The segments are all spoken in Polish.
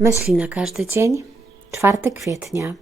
Myśli na każdy dzień, 4 kwietnia.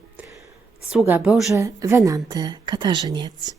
Sługa Boży Wenanty Katarzyniec.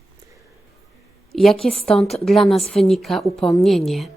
Jakie stąd dla nas wynika upomnienie,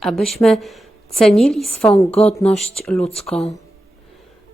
abyśmy cenili swą godność ludzką,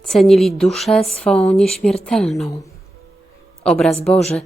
cenili duszę swą nieśmiertelną, obraz Boży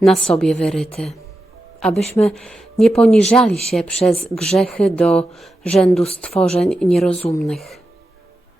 na sobie wyryty, abyśmy nie poniżali się przez grzechy do rzędu stworzeń nierozumnych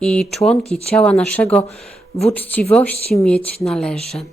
i członki ciała naszego w uczciwości mieć należy.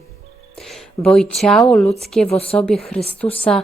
Bo i ciało ludzkie w osobie Chrystusa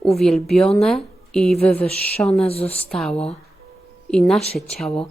uwielbione i wywyższone zostało, i nasze ciało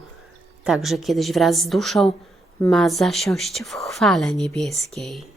także kiedyś wraz z duszą ma zasiąść w chwale niebieskiej.